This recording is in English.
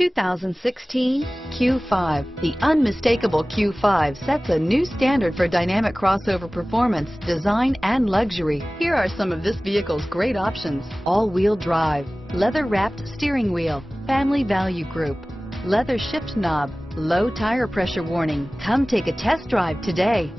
2016 Q5. The unmistakable Q5 sets a new standard for dynamic crossover performance, design, and luxury. Here are some of this vehicle's great options. All-wheel drive, leather-wrapped steering wheel, family value group, leather shift knob, low tire pressure warning. Come take a test drive today.